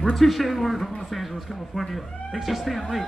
We're Touché Amoré from Los Angeles, California. Thanks for staying late.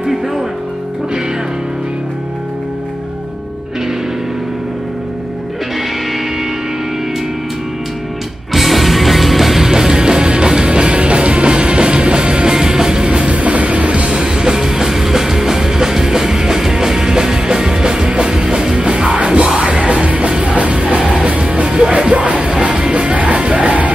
If you know it, come in now.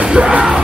Yeah!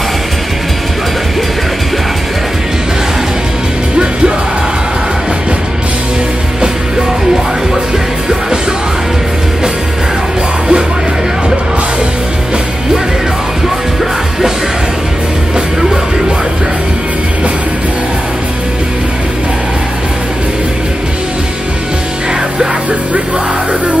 the street louder than